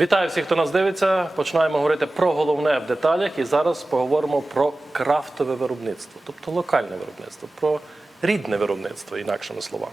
Вітаю всіх, хто нас дивиться. Починаємо говорити про головне в деталях. І зараз поговоримо про крафтове виробництво, тобто локальне виробництво, про рідне виробництво, інакшими словами.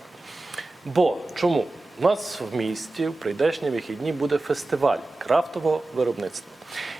Бо чому? У нас в місті в прийдешні вихідні буде фестиваль крафтового виробництва.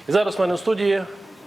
І зараз в мене в студії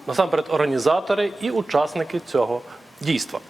насамперед організатори і учасники цього дійства.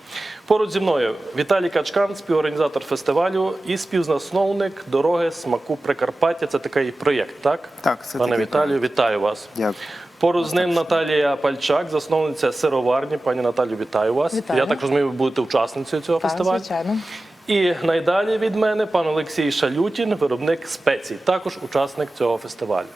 Поруч зі мною Віталій Качкан, співорганізатор фестивалю і співзасновник дороги смаку Прикарпаття. Це такий проєкт, так? Так, це Пане Віталію, вітаю вас. Дякую. Поруч з ним Наталія Пальчак, засновниця сироварні. Пані Наталію, вітаю вас. Вітаю. Я так розумію, ви будете учасницею цього Так, фестивалю. звичайно. І найдалі від мене пан Олексій Шалютін, виробник спецій, також учасник цього фестивалю.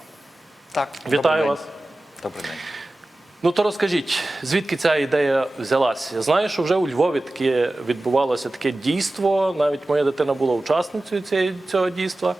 Так, Вітаю добрий день. вас. Добрий день. Ну то розкажіть, звідки ця ідея взялась? Я знаю, що вже у Львові таке відбувалося таке дійство. Навіть моя дитина була учасницею цього дійства,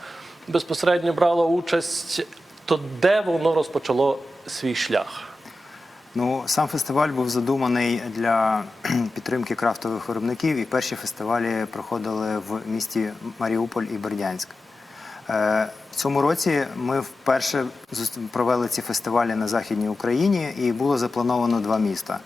безпосередньо брала участь. То де воно розпочало свій шлях? Ну, сам фестиваль був задуманий для підтримки крафтових виробників, і перші фестивалі проходили в місті Маріуполь і Бердянськ. Е, В цьому році ми вперше провели ці фестивалі на Західній Україні, і було заплановано два міста.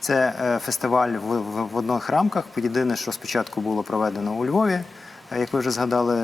Це е, фестиваль в, в, в одних рамках. Єдине, що спочатку було проведено у Львові, е, як ви вже згадали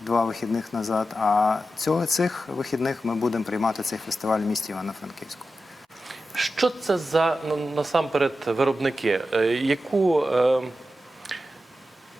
два вихідних назад. А цього цих вихідних ми будемо приймати цей фестиваль в місті Івано-Франківську. Що це за ну, насамперед виробники? Е, Яку е,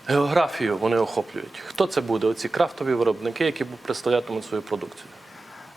географію вони охоплюють? Хто це буде? Оці крафтові виробники, які представлятимуть свою продукцію?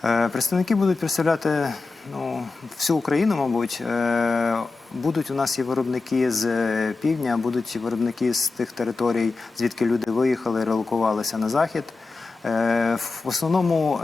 Е, Представники будуть представляти ну, всю Україну, мабуть. Е, Будуть у нас і виробники з е, півдня, будуть і виробники з тих територій, звідки люди виїхали, релокувалися на захід. В основному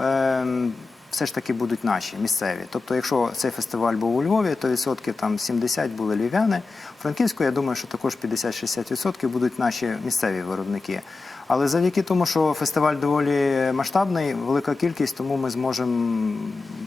все ж таки будуть наші місцеві. Тобто, якщо цей фестиваль був у Львові, то відсотки там 70 були львів'яни. Франківську, я думаю, що також 50-60% будуть наші місцеві виробники. Але завдяки тому, що фестиваль доволі масштабний, велика кількість, тому ми зможемо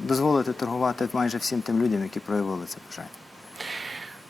дозволити торгувати майже всім тим людям, які проявили це бажання.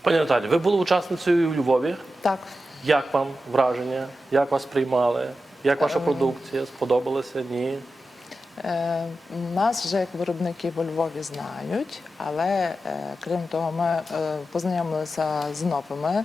Пані Наталі, ви були учасницею у Львові. Так. Як вам враження? Як вас приймали? Як ваша продукція? Сподобалася? Ні? Е, Нас вже як виробників у Львові знають, але е, крім того, ми е, познайомилися з новими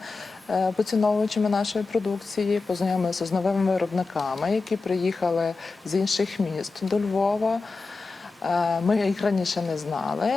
поціновувачами нашої продукції, познайомилися з новими виробниками, які приїхали з інших міст до Львова. Ми їх раніше не знали.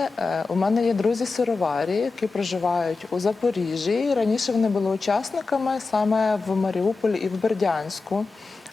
У мене є друзі сироварі, які проживають у Запоріжжі. Раніше вони були учасниками саме в Маріуполі і в Бердянську.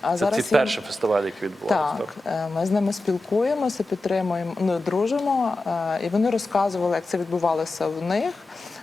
А Це ці перші фестивалі, які відбувалися. так, е, ми з ними спілкуємося, підтримуємо, ну, дружимо, е, і вони розказували, як це відбувалося в них.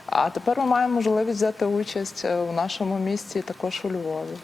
А тепер ми маємо можливість взяти участь е, у нашому місті, також у Львові.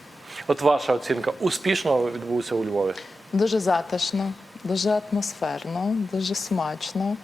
От ваша оцінка успішно відбувся у Львові. Дуже затишно, дуже атмосферно, дуже смачно.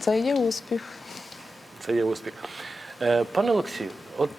Це є успіх. Це є успіх. Пане Олексію, от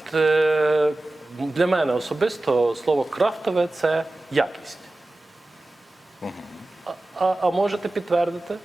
для мене особисто слово крафтове це якість. А, а, а можете підтвердити?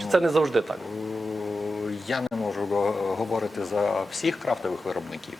Чи це не завжди так? Я не можу говорити за всіх крафтових виробників,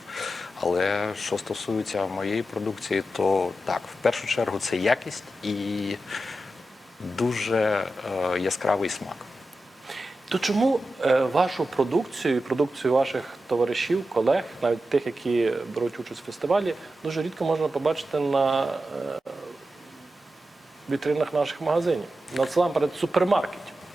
але що стосується моєї продукції, то так, в першу чергу це якість і дуже е, яскравий смак. То чому е, вашу продукцію і продукцію ваших товаришів, колег, навіть тих, які беруть участь в фестивалі, дуже рідко можна побачити на е, вітринах наших магазинів, насамперед супермаркетів?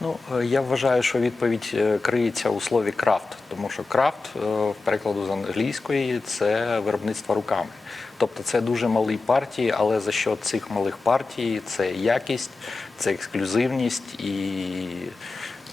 Ну, е, я вважаю, що відповідь криється у слові крафт, тому що крафт в перекладу з англійської це виробництво руками. Тобто це дуже малі партії, але за що цих малих партій це якість, це ексклюзивність і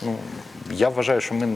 ну, я вважаю, що ми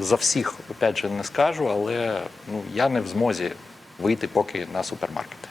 за всіх опять же не скажу, але ну, я не в змозі вийти поки на супермаркети.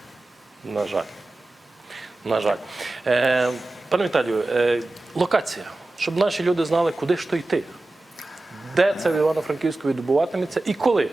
На жаль. На жаль. Е, пане Віталію, е, локація, щоб наші люди знали, куди ж то йти. Де це в Івано-Франківську відбуватиметься і коли?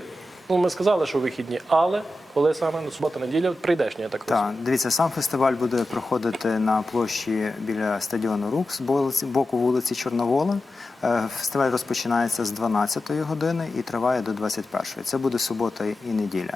Ну, ми сказали, що вихідні, але коли саме на субота, неділя, прийдешня, я так розумію. Так, дивіться, сам фестиваль буде проходити на площі біля стадіону Рук з боку вулиці Чорновола. Е, Фестиваль розпочинається з 12-ї години і триває до 21-ї. Це буде субота і неділя.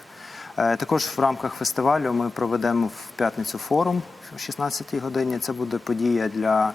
Е, Також в рамках фестивалю ми проведемо в п'ятницю форум о 16-й годині. Це буде подія для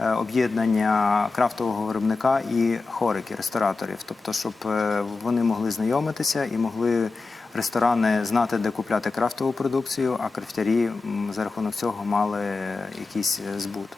е, об'єднання крафтового виробника і хорики, рестораторів. Тобто, щоб вони могли знайомитися і могли ресторани знати, де купляти крафтову продукцію, а крафтярі за рахунок цього мали якийсь збут.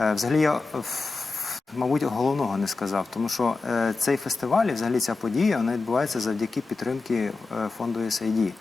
Взагалі я мабуть головного не сказав, тому що е, цей фестиваль, і взагалі ця подія, вона відбувається завдяки підтримки е, фонду USAID,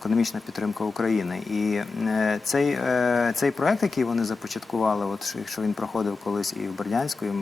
економічна підтримка України. І е, цей, цей проект, який вони започаткували, от якщо він проходив колись і в Бердянську, і в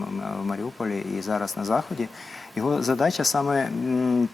Маріуполі, і зараз на заході. Його задача саме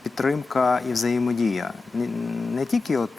підтримка і взаємодія не, тільки от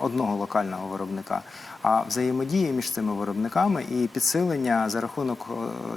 одного локального виробника, взаємодії між цими виробниками і підсилення за рахунок е,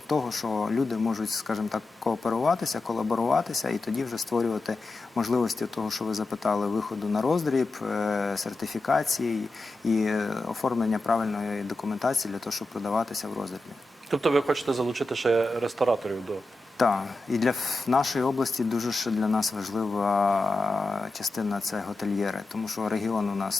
того, що люди можуть, скажімо так, кооперуватися, колаборуватися і тоді вже створювати можливості того, що ви запитали, виходу на роздріб, е, сертифікації і е, оформлення правильної документації для того, щоб продаватися в роздрібі. Тобто ви хочете залучити ще рестораторів до? Так, і для нашої області дуже ще для нас важлива частина це готельєри, тому що регіон у нас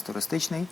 туристичний,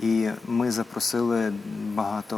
і ми запросили багато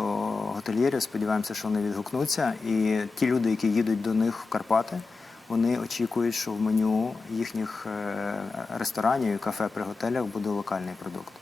готельєрів. Сподіваємося, що вони відгукнуться. І ті люди, які їдуть до них в Карпати, вони очікують, що в меню їхніх е, ресторанів і кафе при готелях буде локальний продукт.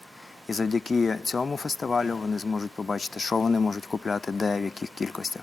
І завдяки цьому фестивалю вони зможуть побачити, що вони можуть купляти, де, в яких кількостях.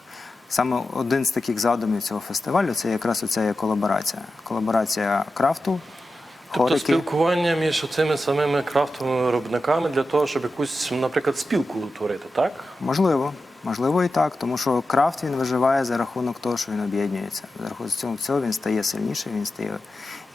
Саме один з таких задумів цього фестивалю це якраз оця колаборація. Колаборація крафту, Тобто спілкування між цими самими крафтовими виробниками для того, щоб якусь, наприклад, спілку утворити, так? Можливо, можливо і так, тому що крафт він виживає за рахунок того, що він об'єднується. За рахунок цього, цього він стає сильнішим, він стає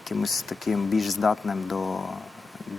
якимось таким більш здатним до,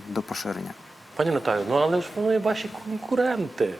до поширення. Пані Наталю, ну але ж вони ваші конкуренти.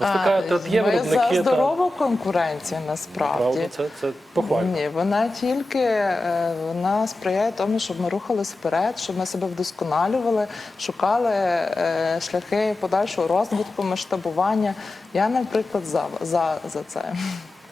От ви А, є ми виробники. за здорову конкуренцію насправді. Правда, це, це похвально. Ні, вона тільки е, вона сприяє тому, щоб ми рухалися вперед, щоб ми себе вдосконалювали, шукали е, шляхи подальшого розвитку, масштабування. Я, наприклад, за, за, за це.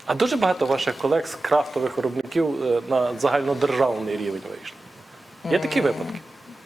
А дуже багато ваших колег з крафтових виробників е, на загальнодержавний рівень вийшли. Є такі випадки?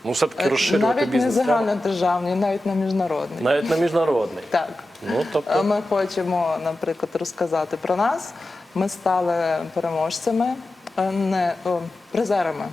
Ну, все-таки розширювати Навіть не бізнес. треба. загальнодержавний, навіть на міжнародний. Навіть на міжнародний. Так. Ну, Е, тобто, Ми хочемо, наприклад, розказати про нас. Ми стали переможцями, е, не о, призерами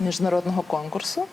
міжнародного конкурсу.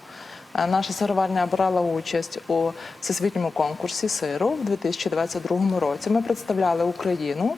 Е, Наша сироварня брала участь у всесвітньому конкурсі сиру в 2022 році. Ми представляли Україну.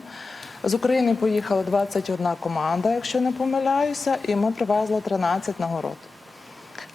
З України поїхала 21 команда, якщо не помиляюся, і ми привезли 13 нагород. Е, Я вас вітаю.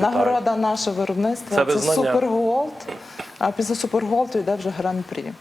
Нагорода нашого виробництва Це це. Суперголд. А після Суперголду йде вже гран-прі.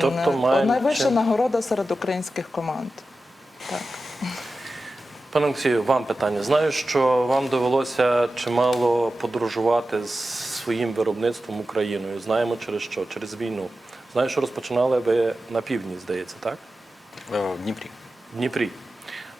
Тобто Е, маємо Найвища нагорода серед українських команд. Так. пане Олексію, вам питання. Знаю, що вам довелося чимало подорожувати з своїм виробництвом Україною. Знаємо через що? Через війну. Знаю, що розпочинали ви на півдні, здається, так? Е, В Дніпрі. В Дніпрі.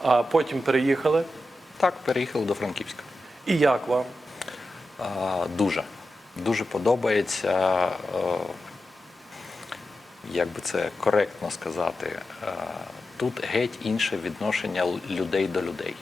А потім переїхали. Так, переїхав до Франківська. І як вам? Дуже. Дуже подобається, е, як би це коректно сказати, е, тут геть інше відношення людей до людей.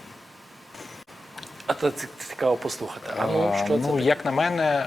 А це цікаво послухати. А ну, Е, що це? ну, таке? як на мене,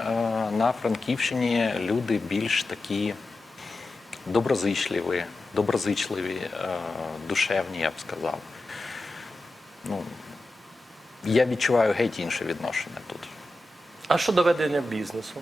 на Франківщині люди більш такі доброзичливі, доброзичливі, душевні, я б сказав. Ну, я відчуваю геть інше відношення тут. А що до ведення бізнесу?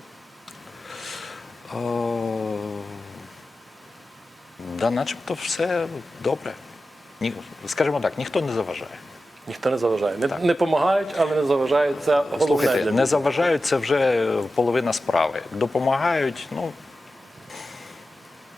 О, Да, начебто все добре. Ні, скажімо так, ніхто не заважає. Ніхто не заважає. Не, не допомагають, але не заважають. Це Слухайте, для не заважають це вже половина справи. Допомагають, ну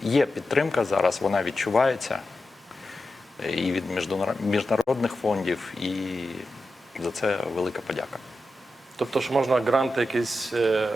є підтримка зараз, вона відчувається і від міжнар- міжнародних фондів, і за це велика подяка. Тобто, що можна гранти якісь е,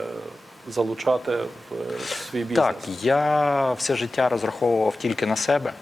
залучати в е, свій бізнес. Так, я все життя розраховував тільки на себе.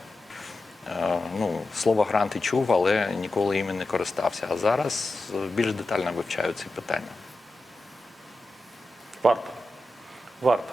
Е, Ну, слово гранти чув, але ніколи іми не користався. А зараз більш детально вивчаю ці питання. Варто. Варто.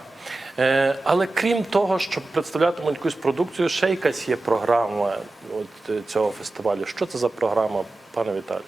Але крім того, щоб представлятимуть якусь продукцію, ще якась є програма от, цього фестивалю. Що це за програма, пане Віталію?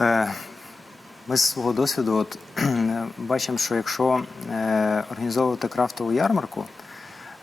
Е, Ми з свого досвіду от, бачимо, що якщо е, організовувати крафтову ярмарку,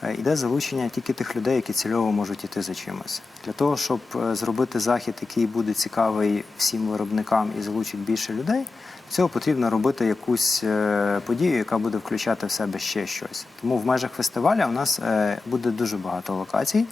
е, йде залучення тільки тих людей, які цільово можуть іти за чимось. Для того, щоб зробити захід, який буде цікавий всім виробникам і залучить більше людей, цього потрібно робити якусь е, подію, яка буде включати в себе ще щось. Тому в межах фестивалю у нас е, буде дуже багато локацій.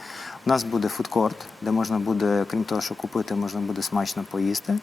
У нас буде фудкорт, де можна буде, крім того, що купити, можна буде смачно поїсти. Е,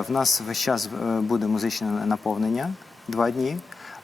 В нас весь час буде музичне наповнення два дні.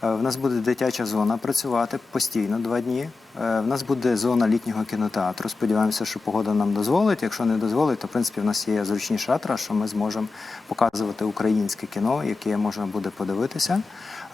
Е, В нас буде дитяча зона працювати постійно два дні. Е, В нас буде зона літнього кінотеатру. Сподіваємося, що погода нам дозволить. Якщо не дозволить, то в принципі в нас є зручні шатра, що ми зможемо показувати українське кіно, яке можна буде подивитися.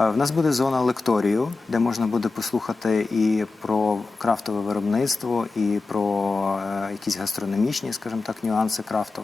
Е, В нас буде зона лекторію, де можна буде послухати і про крафтове виробництво, і про е, якісь гастрономічні, скажімо так, нюанси крафту.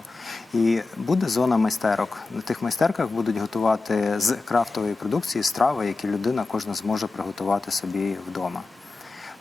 І буде зона майстерок. На тих майстерках будуть готувати з крафтової продукції страви, які людина кожна зможе приготувати собі вдома.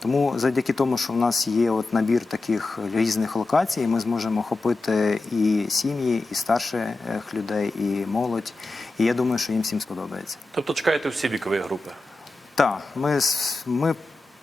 Тому завдяки тому, що в нас є от набір таких різних локацій, ми зможемо охопити і сім'ї, і старших людей, і молодь. І я думаю, що їм всім сподобається. Тобто чекаєте всі вікові групи. Так, ми, ми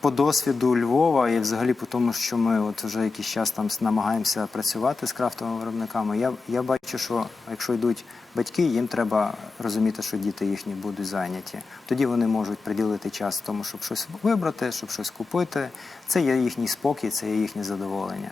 по досвіду Львова і взагалі по тому, що ми от вже якийсь час там намагаємося працювати з крафтовими виробниками. Я, я бачу, що якщо йдуть батьки, їм треба розуміти, що діти їхні будуть зайняті. Тоді вони можуть приділити час тому, щоб щось вибрати, щоб щось купити. Це є їхній спокій, це є їхнє задоволення.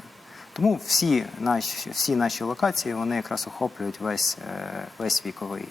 Тому всі наші, всі наші локації вони якраз охоплюють весь, е, весь віковий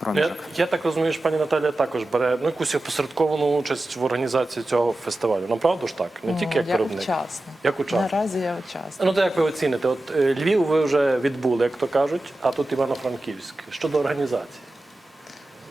проміжок. я так розумію, що пані Наталія також бере ну, якусь опосередковану участь в організації цього фестивалю. Ну правда ж так? Не тільки як я виробник. учасник. Як учасник. Наразі я учасник. Ну то як ви оціните? От е, Львів ви вже відбули, як то кажуть, а тут Івано-Франківськ. Щодо організації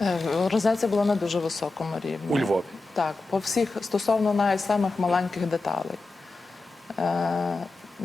Е, Організація була на дуже високому рівні. у Львові. Так, по всіх стосовно навіть самих маленьких деталей.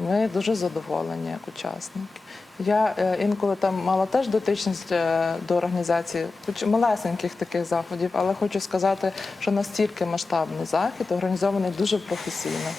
Ми дуже задоволені як учасники. Я е, інколи там мала теж дотичність е, до організації, хоч малесеньких таких заходів, але хочу сказати, що настільки масштабний захід організований дуже професійно.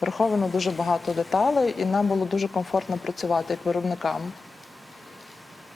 Враховано дуже багато деталей, і нам було дуже комфортно працювати як виробникам.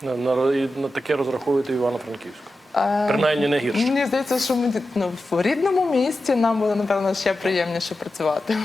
На, на, на таке розраховуєте Івано-Франківську. Е, Принаймні не гірше. Мені здається, що ми ну, в рідному місті нам буде напевно ще приємніше працювати.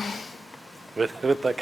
Ви, ви так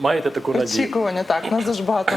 маєте таку надію. Очікування, так. Нас дуже багато.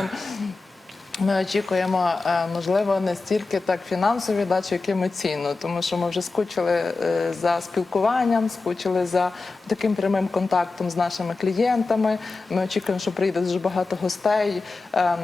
Ми очікуємо, е, можливо, не стільки так фінансові дачі, як емоційно, тому що ми вже скучили е, за спілкуванням, скучили за таким прямим контактом з нашими клієнтами. Ми очікуємо, що прийде дуже багато гостей ем,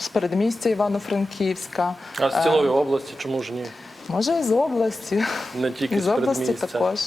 з передмістя Івано-Франківська. А з цілої області чому ж ні? Може, і з області. Не тільки з області також.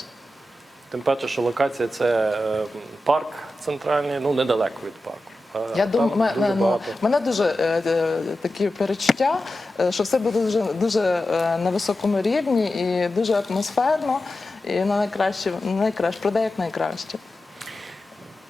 Тим паче, що локація це е, парк центральний, ну недалеко від парку. Я думаю, мене, дуже ну, мене дуже е, е, такі перечуття, е, що все буде дуже, дуже е, на високому рівні і дуже атмосферно, і на найкраще, найкраще, проде як найкраще.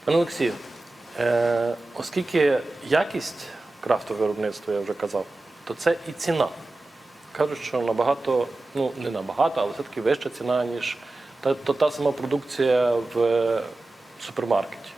Пане Олексію, е, оскільки якість крафтового виробництва, я вже казав, то це і ціна. Кажуть, що набагато, ну не набагато, але все-таки вища ціна, ніж та, то та сама продукція в супермаркеті.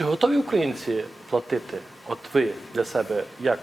Чи готові українці платити? От ви для себе як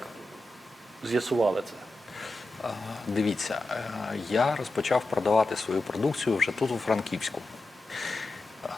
з'ясували це? Дивіться, е, я розпочав продавати свою продукцію вже тут у Франківську.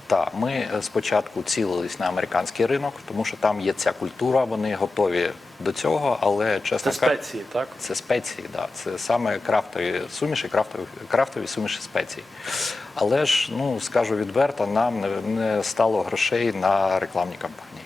Та ми е, спочатку цілились на американський ринок, тому що там є ця культура, вони готові до цього, але чесно Це спеції, так? Це спеції, да. Це саме крафтові суміші, крафтові, крафтові суміші спецій. Але ж, ну скажу відверто, нам не, не стало грошей на рекламні кампанії.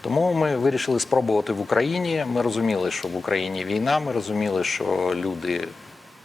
Тому ми вирішили спробувати в Україні. Ми розуміли, що в Україні війна, ми розуміли, що люди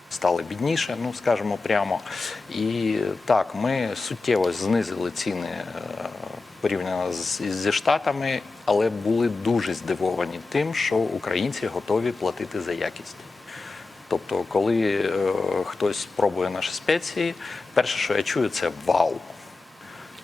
стали бідніше, ну скажімо прямо. І так, ми суттєво знизили ціни е, порівняно з, зі Штатами, але були дуже здивовані тим, що українці готові платити за якість. Тобто, коли е, хтось пробує наші спеції, перше, що я чую, це вау.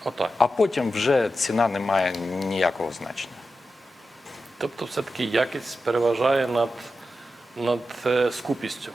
Отак. А потім вже ціна не має ніякого значення. Тобто, все-таки якість переважає над, над е, скупістю,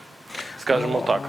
скажімо так.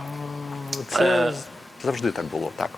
Це Е. завжди так було, так.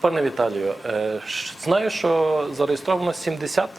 Пане Віталію, е, знаю, що зареєстровано 70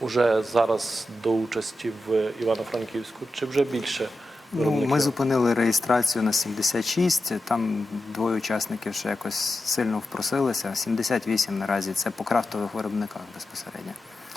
уже зараз до участі в Івано-Франківську, чи вже більше Ну, виробників? ми зупинили реєстрацію на 76, там двоє учасників ще якось сильно впросилися. 78 наразі це по крафтових виробниках безпосередньо.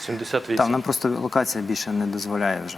78. Там нам просто локація більше не дозволяє вже.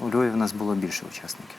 У Львові в нас було більше учасників.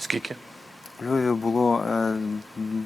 Скільки? У Львові було е,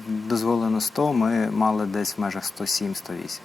дозволено 100, ми мали десь в межах 107-108.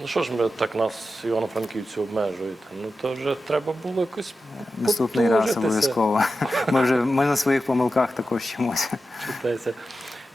Ну що ж ми так нас, Івано-Франківці, обмежуєте? Ну то вже треба було якось Наступний раз обов'язково. Ми вже ми на своїх помилках також вчимося. Читається.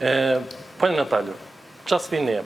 Е, пані Наталю, час війни.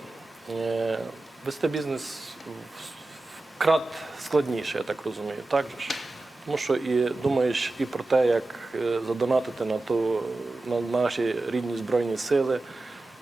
Е, вести бізнес вкрат складніше, я так розумію, так же ж? Тому що і думаєш і про те, як е, задонатити на, ту, на наші рідні Збройні сили,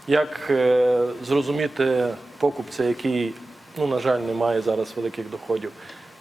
як е, зрозуміти покупця, який, ну, на жаль, не має зараз великих доходів.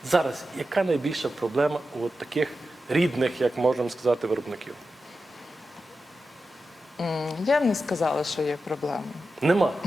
Зараз яка найбільша проблема у от таких рідних, як можемо сказати, виробників? Я б не сказала, що є проблема. Нема.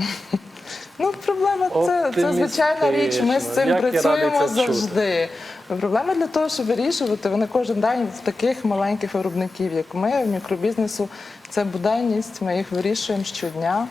Ну, проблема це, це звичайна річ. Ми з цим Як працюємо це чути. Завжди. Проблема для того, щоб вирішувати, вони кожен день в таких маленьких виробників, як ми, в мікробізнесу, це буденність, ми їх вирішуємо щодня.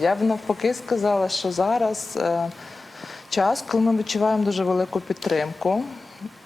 Я б навпаки сказала, що зараз е, час, коли ми відчуваємо дуже велику підтримку.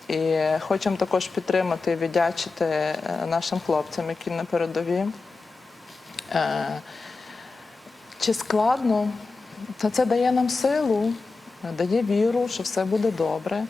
І хочемо також підтримати і віддячити е, нашим хлопцям, які на передовій. Е, Чи складно? Та це дає нам силу, дає віру, що все буде добре.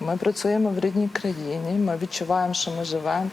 Ми працюємо в рідній країні, ми відчуваємо, що ми живемо.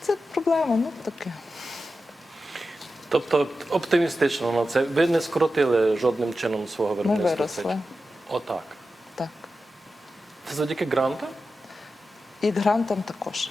Це проблема, ну таке. Тобто оптимістично на це. Ви не скоротили жодним чином свого Ми виробництва? виросли. Отак. Так. Це завдяки грантам? І грантам також.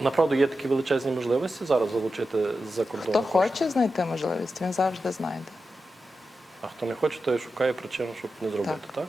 Направду є такі величезні можливості зараз залучити з-за кордону. Хто хоче знайти можливість, він завжди знайде. А хто не хоче, той шукає причину, щоб не зробити, так? Так.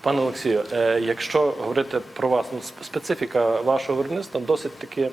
Пане Олексію, е, якщо говорити про вас, ну, специфіка вашого виробництва досить таки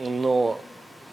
ну,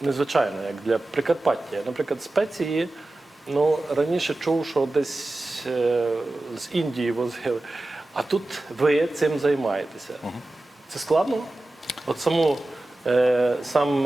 незвичайна, як для Прикарпаття. Наприклад, спеції, ну, раніше чув, що десь е, з Індії возили, а тут ви цим займаєтеся. Це складно? От саму, е, сам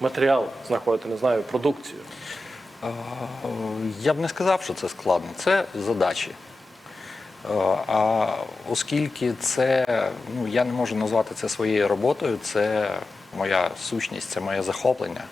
матеріал знаходити, не знаю, продукцію. Я б не сказав, що це складно. Це задачі. Е, А оскільки це, ну я не можу назвати це своєю роботою, це моя сущність, це моє захоплення.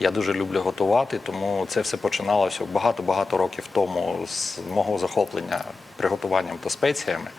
Я дуже люблю готувати, тому це все починалося багато-багато років тому з мого захоплення приготуванням та спеціями.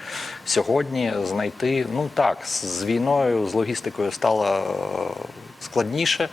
Сьогодні знайти, ну так, з- війною, з логістикою стало е, складніше.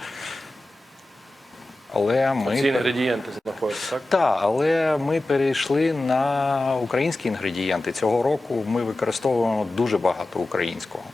Але ми Ці інгредієнти знаходяться, так? так, але ми перейшли на українські інгредієнти. Цього року ми використовуємо дуже багато українського.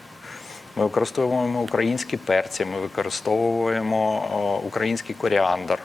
Ми використовуємо українські перці, ми використовуємо о, український коріандр,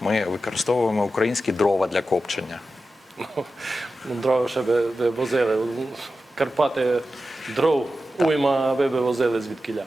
ми використовуємо українські дрова для копчення. Ну, дрова ще ви, ви возили. Карпати дров, уйма, ви би возили звідкіля.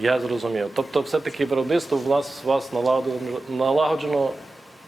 Я зрозумів. Тобто, все-таки виробництво у вас, у вас налагоджено, налагоджено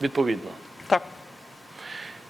відповідно. Так.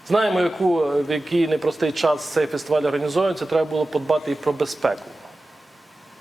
Знаємо, яку, в який непростий час цей фестиваль організується, треба було подбати і про безпеку.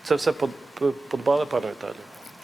Це все подбали, пане Віталію?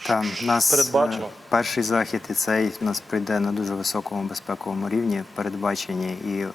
Там нас е, передбачено? перший захід і цей у нас пройде на дуже високому безпековому рівні, передбачені і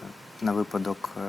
на випадок е,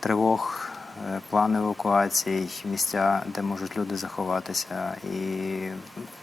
тривог, план евакуації, місця, де можуть люди заховатися. І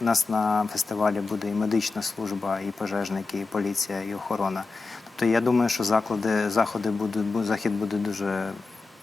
в нас на фестивалі буде і медична служба, і пожежники, і поліція, і охорона. Тобто я думаю, що заклади, заходи будуть, захід буде дуже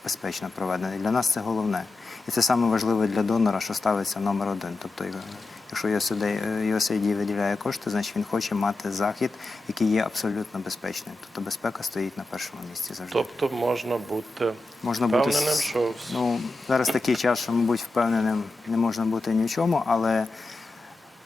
безпечно проведений. Для нас це головне. І це саме важливе для донора, що ставиться номер один. Тобто, якщо USAID, е, виділяє кошти, значить він хоче мати захід, який є абсолютно безпечним. Тобто безпека стоїть на першому місці завжди. Тобто можна бути Можна впевненим, с- що ну зараз такий час, що мабуть впевненим не можна бути ні в чому, але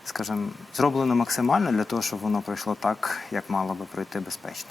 скажімо, зроблено максимально для того, щоб воно пройшло так, як мало би пройти безпечно.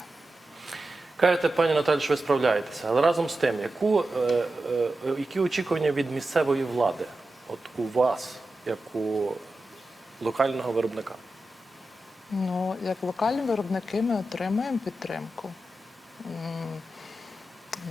Кажете, пані Наталі, що ви справляєтеся, але разом з тим, яку, е, е, які очікування від місцевої влади, от у вас, як у локального виробника? Ну, як локальні виробники ми отримуємо підтримку.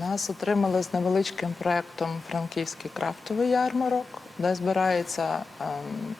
Нас отримали з невеличким проєктом Франківський крафтовий ярмарок, де збираються ем,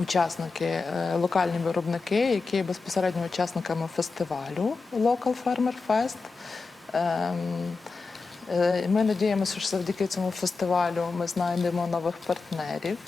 учасники, е, локальні виробники, які є безпосередньо учасниками фестивалю Local Farmer Fest. Ем, е, Ми надіємося, що завдяки цьому фестивалю ми знайдемо нових партнерів,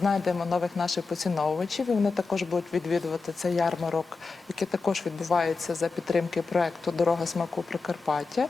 знайдемо нових наших поціновувачів. І вони також будуть відвідувати цей ярмарок, який також відбувається за підтримки проекту Дорога смаку Прикарпаття. Е,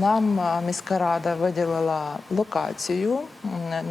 Нам е, міська рада виділила локацію,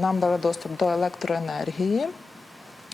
нам дали доступ до електроенергії.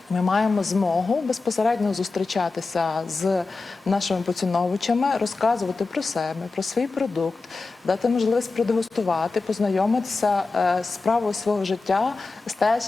Ми маємо змогу безпосередньо зустрічатися з нашими поціновувачами, розказувати про себе, про свій продукт, дати можливість продегустувати, познайомитися е, з справою свого життя, з те,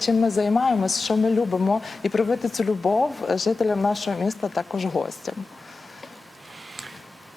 чим ми займаємося, що ми любимо, і привити цю любов жителям нашого міста, також гостям.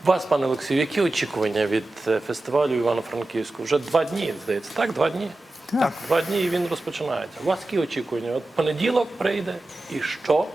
Вас, пане Олексію, які очікування від е, фестивалю Івано-Франківську? Вже два дні, здається, так? Два дні? Так. Два дні і він розпочинається. У вас які очікування? От понеділок прийде, і що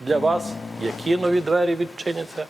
для вас? Які нові двері відчиняться?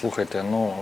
Слухайте, ну,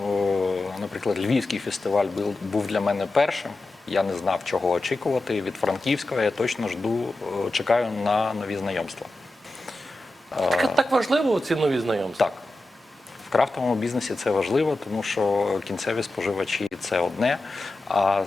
е, наприклад, Львівський фестиваль був, для мене першим. Я не знав, чого очікувати. Від Франківського я точно жду, е, чекаю на нові знайомства. Так, так важливо ці нові знайомства? Так. В крафтовому бізнесі це важливо, тому що кінцеві споживачі це одне, а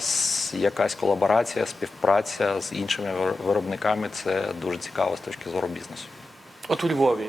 якась колаборація, співпраця з іншими виробниками це дуже цікаво з точки зору бізнесу. От у Львові.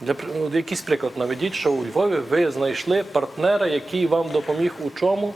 Для ну, якийсь приклад наведіть, що у Львові ви знайшли партнера, який вам допоміг у чому?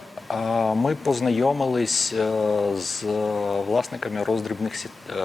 Ми познайомились е, з власниками роздрібних е,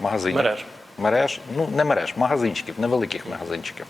магазинів. Мереж. Мереж, ну не мереж, магазинчиків, невеликих магазинчиків.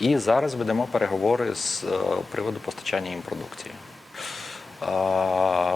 І зараз ведемо переговори з е, приводу постачання їм продукції.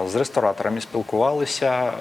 З рестораторами спілкувалися, е,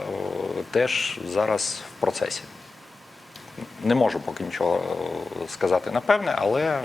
теж зараз в процесі. Не можу поки нічого е, сказати напевне, але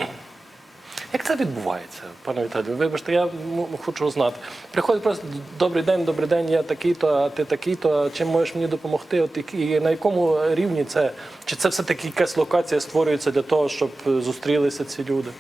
Як це відбувається, пане Віталію? Вибачте, я хочу знати. Приходить просто добрий день, добрий день, я такий-то, а ти такий-то. Чим можеш мені допомогти? От і на якому рівні це? Чи це все-таки якась локація створюється для того, щоб е, зустрілися ці люди?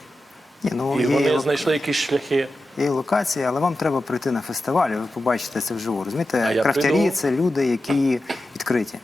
Ні, ну, І вони лок- знайшли якісь шляхи. є локації, але вам треба прийти на фестиваль, і ви побачите це вживу. Розумієте, я крафтярі це люди, які відкриті.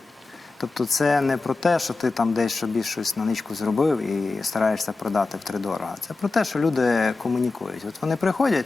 Тобто це не про те, що ти там десь собі щось на ничку зробив і стараєшся продати втридорога. Це про те, що люди комунікують. От вони приходять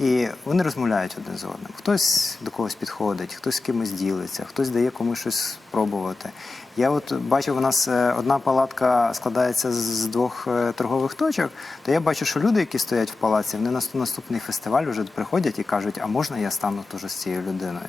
і вони розмовляють один з одним. Хтось до когось підходить, хтось з кимось ділиться, хтось дає комусь щось спробувати. Я от бачив, у нас е, одна палатка складається з- з двох е, торгових точок. То я бачу, що люди, які стоять в палаці, вони на наступний фестиваль вже приходять і кажуть, а можна я стану теж з цією людиною?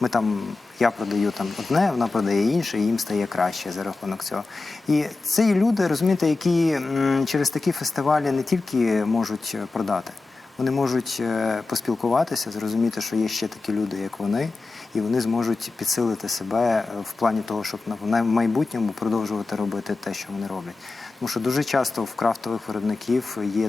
Ми там, я продаю там одне, вона продає інше, і їм стає краще за рахунок цього. І це люди, розумієте, які через такі фестивалі не тільки можуть е, продати, вони можуть е, поспілкуватися, зрозуміти, що є ще такі люди, як вони, і вони зможуть підсилити себе е, в плані того, щоб на- майбутньому продовжувати робити те, що вони роблять. Тому що дуже часто в крафтових виробників є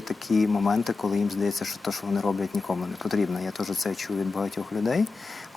такі моменти, коли їм здається, що те, що вони роблять, нікому не потрібно. Я теж це чув від багатьох людей,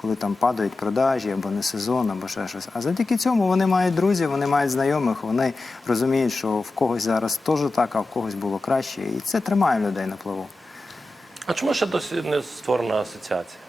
коли там падають продажі або не сезон, або ще щось. А завдяки цьому вони мають друзів, вони мають знайомих, вони розуміють, що в когось зараз теж так, а в когось було краще. І це тримає людей на плаву. А чому ще досі не створена асоціація?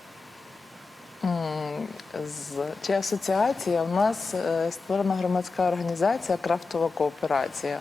З чи асоціація у нас е, створена громадська організація Крафтова кооперація.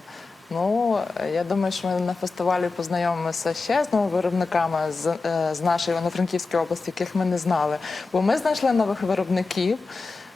Ну я думаю, що ми на фестивалі познайомимося ще з новими виробниками з, е, з нашої Івано-Франківської області, яких ми не знали. Бо ми знайшли нових виробників.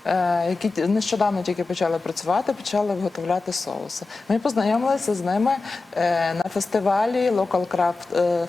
е, Які нещодавно тільки почали працювати, почали виготовляти соуси. Ми познайомилися з ними е, на фестивалі Local Craft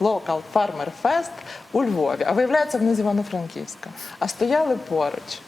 Local Farmer Fest у Львові. А виявляється, вони з Івано-Франківська. А стояли поруч.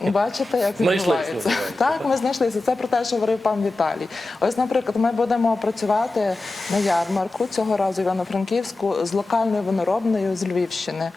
Бачите, як відбувається? Так, ми знайшлися. Це про те, що говорив пан Віталій. Ось, наприклад, ми будемо працювати на ярмарку цього разу в Івано-Франківську з локальною виноробною з Львівщини.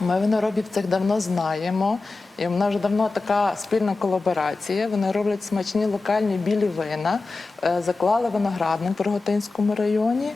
Ми виноробів цих давно знаємо, і в нас вже давно така спільна колаборація. Вони роблять смачні локальні білі вина, Е, заклали виноградник в Роготинському районі.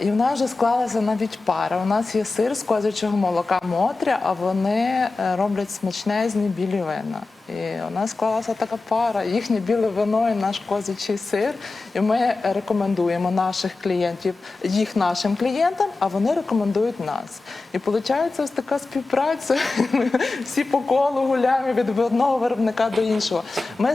І в нас вже склалася навіть пара. У нас є сир з козячого молока Мотря, а вони е, роблять смачнезні білі вина. І у нас склалася така пара, їхнє біле вино і наш козячий сир. І ми рекомендуємо наших клієнтів, їх нашим клієнтам, а вони рекомендують нас. І виходить ось така співпраця. Всі по колу гуляємо від одного виробника до іншого. Ми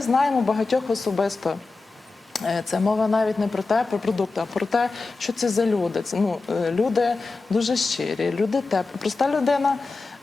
знаємо багатьох особисто. Е, Це мова навіть не про те, про продукти, а про те, що це за люди. Це ну е, люди дуже щирі, люди теплі. Проста людина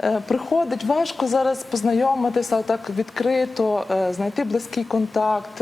е, приходить, важко зараз познайомитися так відкрито, знайти близький контакт.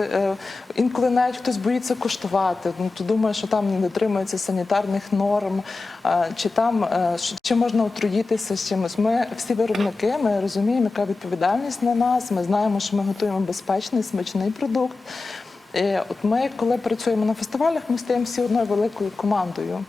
Інколи навіть хтось боїться коштувати. Ну то думає, що там не дотримується санітарних норм, чи там чи можна отруїтися з чимось. Ми всі виробники, ми розуміємо, яка відповідальність на нас. Ми знаємо, що ми готуємо безпечний, смачний продукт. І от ми, коли працюємо на фестивалях, ми стаємо всі одною великою командою.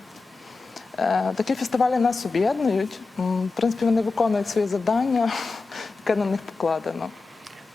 Е, Такі фестивалі нас об'єднують. В принципі, вони виконують свої завдання, яке на них покладено.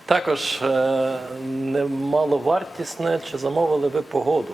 Також е, немаловартісне, чи замовили ви погоду?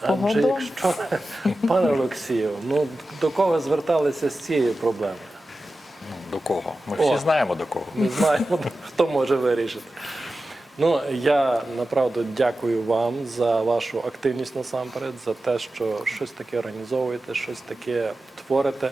Адже якщо, пане Олексію, ну до кого зверталися з цією проблемою? Ну, до кого? Ми О. всі знаємо до кого. Ми знаємо, хто може вирішити. Ну, я направду дякую вам за вашу активність насамперед, за те, що щось таке організовуєте, щось таке творите.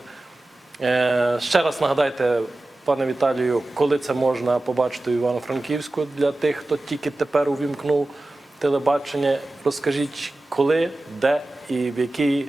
Е, ще раз нагадайте, пане Віталію, коли це можна побачити в Івано-Франківську для тих, хто тільки тепер увімкнув телебачення. Розкажіть, коли, де і в які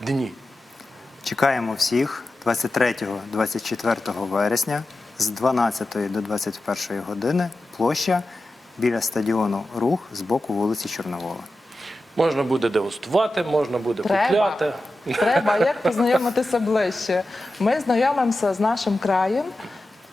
дні. Чекаємо всіх 23-24 вересня з 12 до 21 години площа біля стадіону Рух з боку вулиці Чорновола. Можна буде дегустувати, можна буде Треба. купляти. Треба як познайомитися ближче. Ми знайомимося з нашим краєм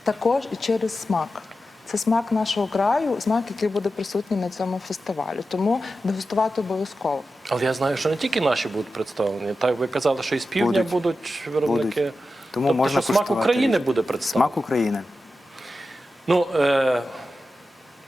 також і через смак. Це смак нашого краю, смак, який буде присутній на цьому фестивалі. Тому дегустувати обов'язково. Але я знаю, що не тільки наші будуть представлені. Так ви казали, що і з півдня Будуть. будуть, виробники. Будуть. Тому тобто, можна що смак. України буде представлений. Смак України. Ну, е,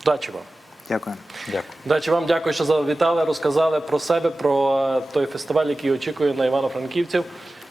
удачі вам. Дякую. Дякую. Удачі вам, дякую, що завітали, розказали про себе, про е, той фестиваль, який очікує на Івано-Франківців.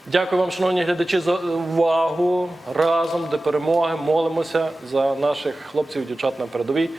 Дякую вам, шановні глядачі, за увагу. Разом до перемоги молимося за наших хлопців і дівчат на передовій.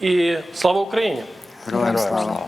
І слава Україні! Героям Героям слава. слава.